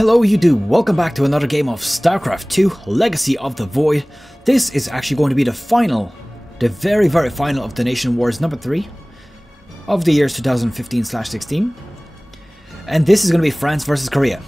Hello you do, welcome back to another game of StarCraft 2 Legacy of the Void. This is actually going to be the final, the very very final of the Nation Wars number 3 of the years 2015-16. And this is going to be France versus Korea.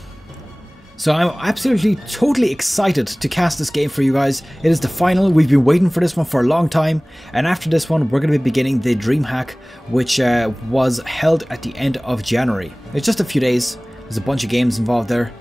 So I'm absolutely totally excited to cast this game for you guys. It is the final, we've been waiting for this one for a long time. And after this one we're going to be beginning the DreamHack which uh, was held at the end of January. It's just a few days. There's a bunch of games involved there.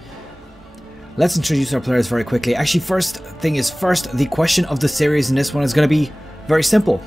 Let's introduce our players very quickly. Actually, first thing is first, the question of the series in this one is going to be very simple.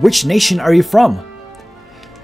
Which nation are you from?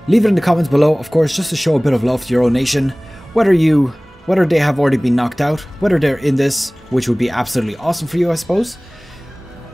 Leave it in the comments below, of course, just to show a bit of love to your own nation. Whether you, whether they have already been knocked out, whether they're in this, which would be absolutely awesome for you, I suppose.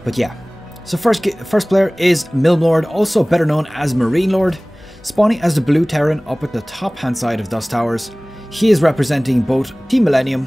But yeah. So first, first player is Milmlord, also better known as Marine Lord. Spawning as the blue Terran up at the top hand side of Dusk Towers. He is representing both Team Millennium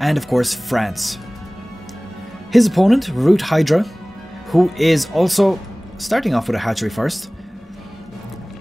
and of course France. His opponent, Root Hydra, who is also starting off with a hatchery first,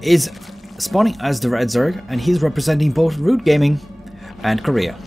is spawning as the Red Zerg and he's representing both Root Gaming and Korea.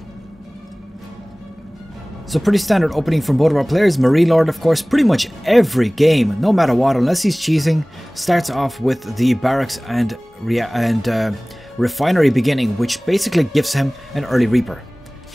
So pretty standard opening from both of our players. Marine Lord, of course, pretty much every game, no matter what, unless he's cheesing, starts off with the barracks and, and uh, Refinery beginning, which basically gives him an early Reaper.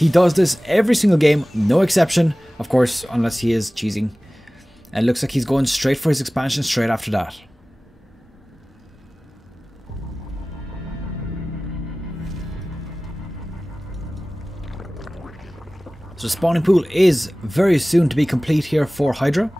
He does this every single game, no exception, of course, unless he is cheesing. And looks like he's going straight for his expansion straight after that. So spawning pool is very soon to be complete here for Hydra.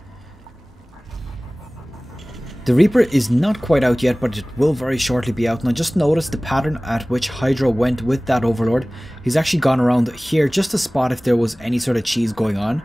The Reaper is not quite out yet, but it will very shortly be out. Now just notice the pattern at which Hydra went with that Overlord. He's actually gone around here just to spot if there was any sort of cheese going on.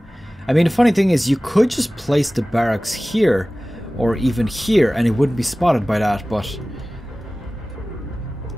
I mean, the funny thing is you could just place the barracks here, or even here, and it wouldn't be spotted by that, but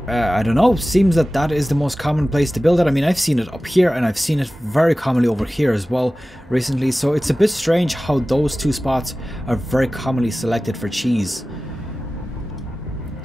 uh, I don't know, seems that that is the most common place to build it. I mean, I've seen it up here and I've seen it very commonly over here as well recently. So it's a bit strange how those two spots are very commonly selected for cheese.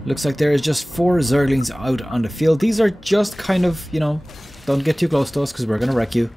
Looks like there is just four Zerglings out on the field. These are just kind of, you know, don't get too close to us because we're going to wreck you.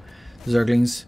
Zerglings.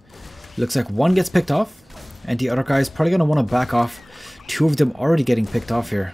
Looks like one gets picked off and the other guy is probably going to want to back off. Two of them already getting picked off here.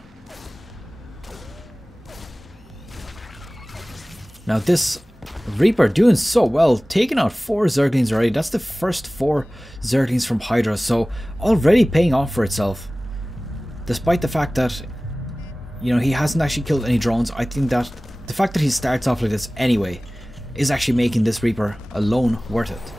Now this Reaper doing so well, taking out four Zerglings already. That's the first four Zerglings from Hydra, so already paying off for itself. Despite the fact that, you know, he hasn't actually killed any drones, I think that the fact that he starts off like this anyway is actually making this Reaper alone worth it.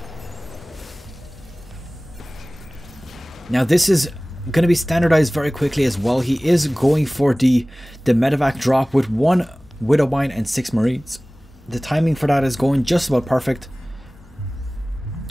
Now this is going to be standardized very quickly as well. He is going for the, the medevac drop with one Widowmine and six Marines. The timing for that is going just about perfect.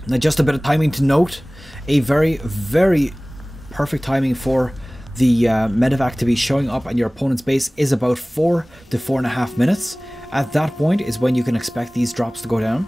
Now just a bit of timing to note, a very, very perfect timing for the uh, medevac to be showing up on your opponent's base is about 4 to 4.5 minutes. At that point is when you can expect these drops to go down.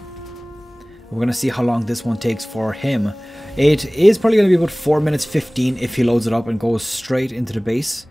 We're going to see how long this one takes for him. It is probably going to be about 4 minutes 15 if he loads it up and goes straight into the base.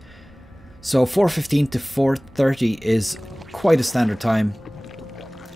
So 4.15 to 4.30 is quite a standard time.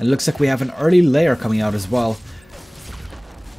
It looks like we have an early Lair coming out as well.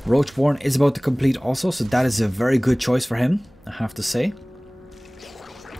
Roach Warren is about to complete also, so that is a very good choice for him, I have to say.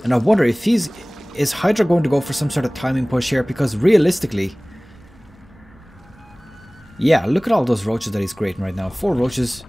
And I wonder if he's... Is Hydra going to go for some sort of timing push here? Because realistically... Yeah, look at all those roaches that he's creating right now. Four roaches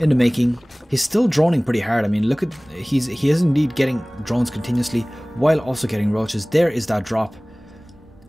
in the making. He's still droning pretty hard. I mean, look at... he's He is indeed getting drones continuously while also getting roaches. There is that drop.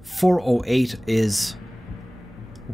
408 is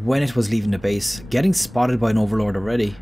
when it was leaving the base, getting spotted by an overlord already.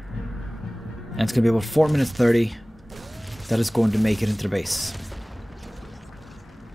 And it's going to be about 4 minutes 30 that is going to make it into the base.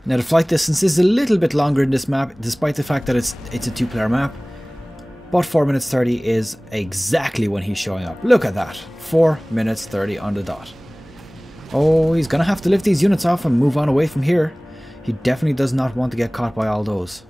Now the flight distance is a little bit longer in this map, despite the fact that it's it's a two-player map. But 4 minutes 30 is exactly when he's showing up. Look at that. 4 minutes 30 on the dot. Oh, he's going to have to lift these units off and move on away from here. He definitely does not want to get caught by all those.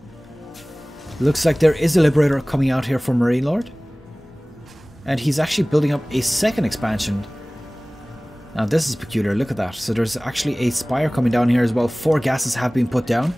Looks like there is a Liberator coming out here for Marine Lord. And he's actually building up a second expansion. Now this is peculiar, look at that. So there's actually a Spire coming down here as well. Four gases have been put down.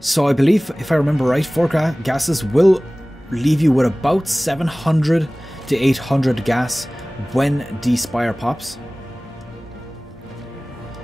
So I believe, if I remember right, four gases will leave you with about 700 to 800 gas when the Spire pops.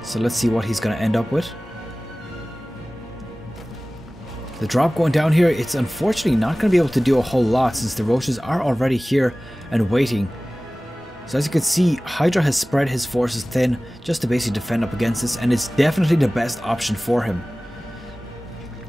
So let's see what he's going to end up with. The drop going down here, it's unfortunately not going to be able to do a whole lot since the Roaches are already here and waiting. So as you can see, Hydra has spread his forces thin just to basically defend up against this and it's definitely the best option for him.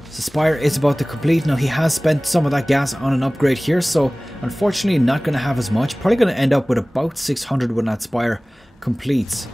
So Spire is about to complete. Now he has spent some of that gas on an upgrade here, so unfortunately not going to have as much. Probably going to end up with about 600 when that Spire completes.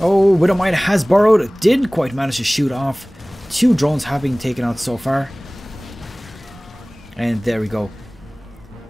Oh, Widowmine has burrowed. Didn't quite manage to shoot off Two drones have been taken out so far. And there we go.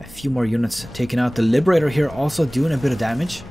A few more units taken out. The Liberator here also doing a bit of damage.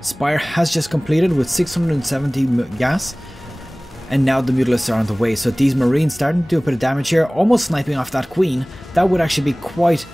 Spire has just completed with 670 gas. And now the Mutalisks are on the way. So these Marines starting to do a bit of damage here. Almost sniping off that Queen. That would actually be quite,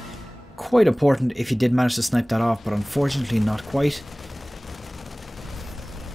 quite important if he did manage to snipe that off. But unfortunately not quite.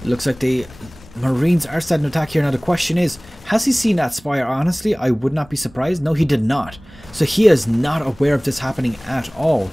looks like the Marines are starting to attack here. Now the question is, has he seen that Spire? Honestly, I would not be surprised. No, he did not. So he is not aware of this happening at all.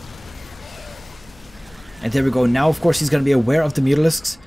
And there we go. Now, of course, he's going to be aware of the Mutalisks.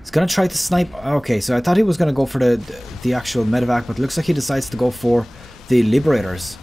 He's going to try to snipe. Okay, so I thought he was going to go for the, the actual medevac, but looks like he decides to go for the Liberators.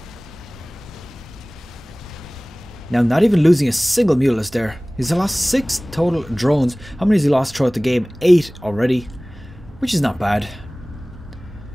Now, not even losing a single Mutalisk there. He's lost six total drones. How many has he lost throughout the game? Eight already which is not bad.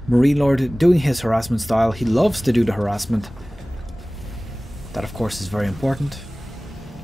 Marine Lord doing his harassment style. He loves to do the harassment. That of course is very important.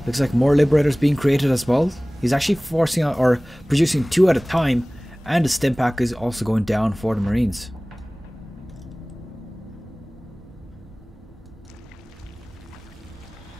Looks like more Liberators being created as well. He's actually forcing or producing two at a time and the stim pack is also going down for the Marines.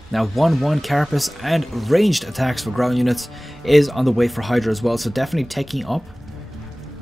Now 1-1 Carapace and ranged attacks for ground units is on the way for Hydra as well, so definitely taking up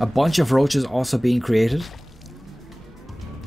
a bunch of roaches also being created.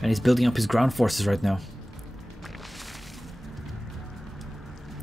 And he's building up his ground forces right now.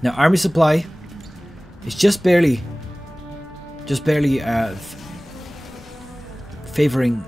Now army supply is just barely just barely uh, favoring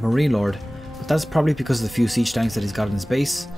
Marine Lord. But that's probably because of the few siege tanks that he's got in his base.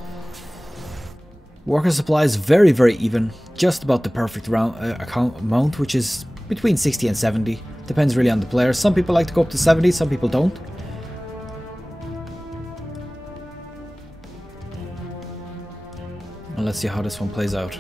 Worker supply is very, very even. Just about the perfect round, uh, amount, which is between 60 and 70. Depends really on the player. Some people like to go up to 70, some people don't. And let's see how this one plays out.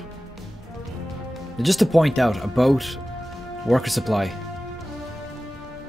And just to point out about worker supply.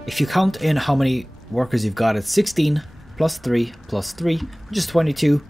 If you count in how many workers you've got, it's 16 plus 3 plus 3, which is 22,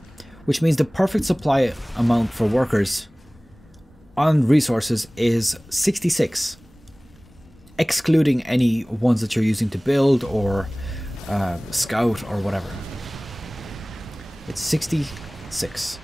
which means the perfect supply amount for workers on resources is 66 excluding any ones that you're using to build or uh, scout or whatever. It's 66.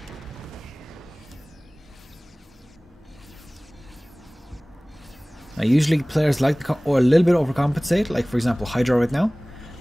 Now usually players like to or a little bit overcompensate, like for example Hydra right now.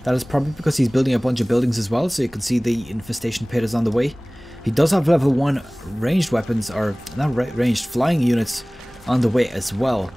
That is probably because he's building a bunch of buildings as well, so you can see the infestation pit is on the way. He does have level 1 ranged weapons, or not ranged, flying units on the way as well.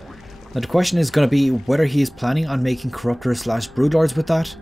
Now the question is going to be whether he is planning on making Corruptors slash Broodlords with that,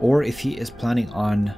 or if he is planning on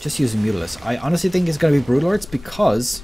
just using Mutalisks. I honestly think it's going to be Broodlords because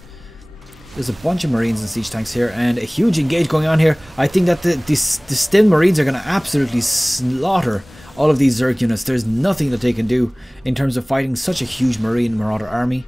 there's a bunch of Marines and Siege Tanks here and a huge engage going on here. I think that the, the, the Stim Marines are going to absolutely slaughter all of these Zerg units. There's nothing that they can do in terms of fighting such a huge Marine Marauder army.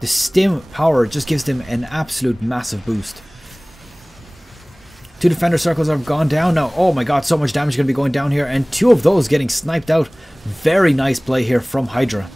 The Stim power just gives them an absolute massive boost. Two defender circles have gone down now. Oh my god, so much damage going to be going down here. And two of those getting sniped out. Very nice play here from Hydra.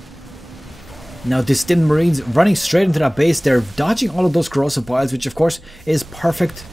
Now Stim Marines running straight into that base. They're dodging all of those corrosive biles, which of course is perfect.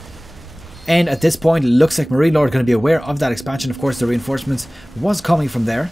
And at this point, looks like Marine Lord going to be aware of that expansion. Of course, the reinforcements was coming from there.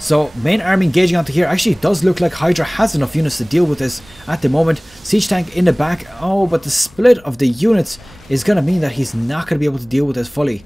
So main army engaging onto here. Actually, does look like Hydra has enough units to deal with this at the moment. Siege tank in the back. Oh, but the split of the units is going to mean that he's not going to be able to deal with this fully.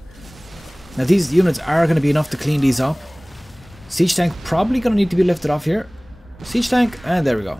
Now these units are going to be enough to clean these up. Siege tank probably going to need to be lifted off here. Siege tank, and there we go.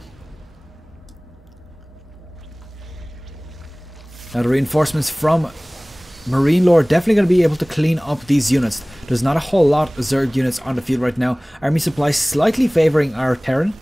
Now the reinforcements from Marine Lord definitely going to be able to clean up these units. There's not a whole lot of Zerg units on the field right now. Army supply slightly favouring our Terran.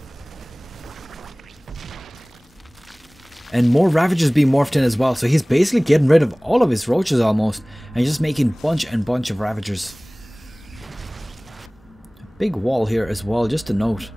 And more Ravagers being morphed in as well. So he's basically getting rid of all of his Roaches almost. And just making bunch and bunch of Ravagers. Big wall here as well, just a note.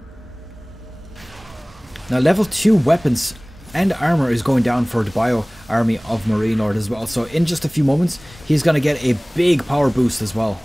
Now level 2 weapons and armor is going down for the bio army of Marine Lord as well. So in just a few moments, he's going to get a big power boost as well.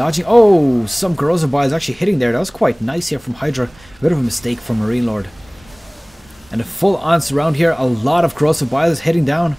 Dodging. Oh, some corrosive bile is actually hitting there. That was quite nice here from Hydra. Bit of a mistake from Marine Lord. And a full on surround here. A lot of corrosive bile is hitting down.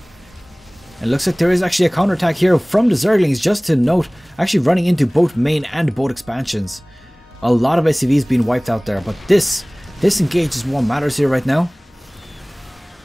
It looks like there is actually a counterattack here from the Zerglings. Just to note, actually running into both main and both expansions. A lot of SCVs being wiped out there. But this, this engage is what matters here right now.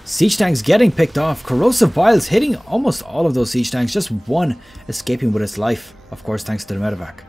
Siege tanks getting picked off. Corrosive Biles hitting almost all of those siege tanks. Just one escaping with its life. Of course, thanks to the medevac.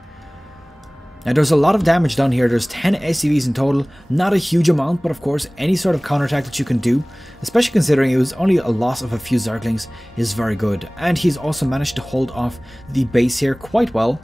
Now, there's a lot of damage done here. There's 10 SCVs in total. Not a huge amount, but of course, any sort of counterattack that you can do, especially considering it was only a loss of a few Zerglings, is very good. And he's also managed to hold off the base here quite well.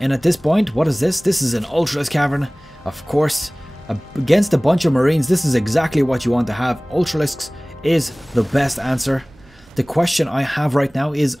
And at this point, what is this? This is an Ultralisk Cavern. Of course, Against a bunch of Marines, this is exactly what you want to have. Ultralisks is the best answer. The question I have right now is,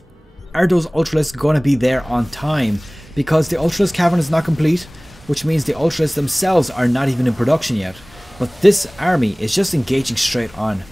are those Ultralisks going to be there on time? Because the Ultralisk Cavern is not complete, which means the Ultralisks themselves are not even in production yet. But this army is just engaging straight on.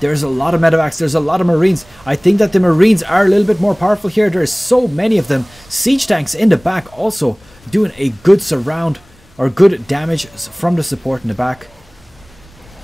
There's a lot of medevacs, there's a lot of marines. I think that the marines are a little bit more powerful here. There's so many of them. Siege tanks in the back also doing a good surround or good damage from the support in the back.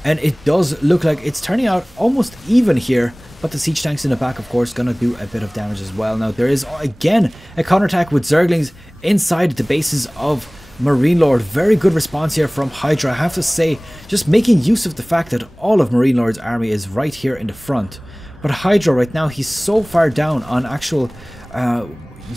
And it does look like it's turning out almost even here. But the siege tanks in the back, of course, going to do a bit of damage as well. Now, there is, again, a counterattack with Zerglings inside the bases of Marine Lord. Very good response here from Hydra. I have to say, just making use of the fact that all of Marine Lord's army is right here in the front. But Hydra right now, he's so far down on actual uh,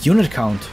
unit count.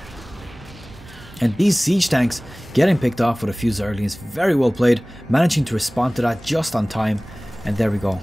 And these siege tanks, Getting picked off with a few Zerglings, very well played, managing to respond to that just on time, and there we go.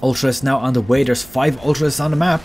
Ultras now on the way, there's 5 Ultras on the map.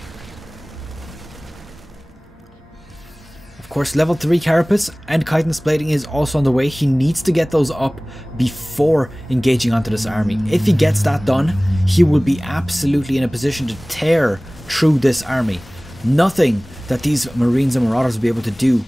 Of course, level 3 Carapace and Chitinous Plating is also on the way. He needs to get those up before engaging onto this army. If he gets that done, he will be absolutely in a position to tear through this army. Nothing that these Marines and Marauders will be able to do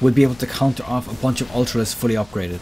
will be able to counter off a bunch of Ultralisks fully upgraded.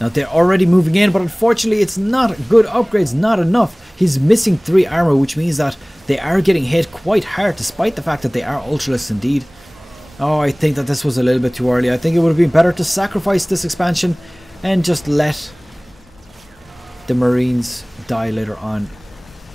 Now they're already moving in, but unfortunately it's not good upgrades, not enough. He's missing 3 armor, which means that they are getting hit quite hard, despite the fact that they are Ultralisks indeed. Oh, I think that this was a little bit too early. I think it would have been better to sacrifice this expansion and just let the Marines die later on.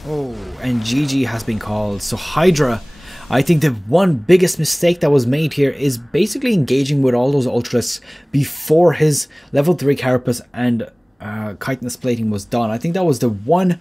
Oh, and GG has been called. So Hydra I think the one biggest mistake that was made here is basically engaging with all those Ultras before his level 3 Carapace and uh, chitinous plating was done. I think that was the one,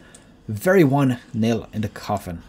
very one nail in the coffin.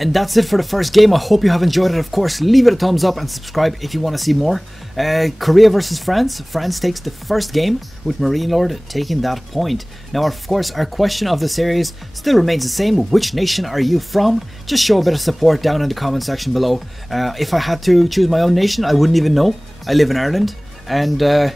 And that's it for the first game. I hope you have enjoyed it. Of course, leave it a thumbs up and subscribe if you want to see more. Uh, Korea versus France. France takes the first game with Marine Lord taking that point. Now, of course, our question of the series still remains the same. Which nation are you from? Just show a bit of support down in the comment section below. Uh, if I had to choose my own nation, I wouldn't even know. I live in Ireland and uh,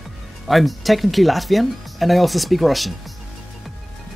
I'm technically Latvian and I also speak Russian.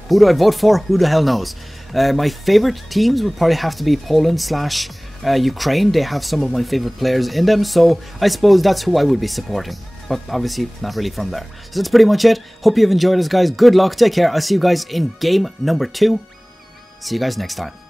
Who do I vote for? Who the hell knows? Uh, my favorite teams would probably have to be Poland slash uh, Ukraine. They have some of my favorite players in them, so I suppose that's who I would be supporting. But obviously, not really from there. So that's pretty much it. Hope you've enjoyed this, guys. Good luck. Take care. I'll see you guys in game number two. See you guys next time.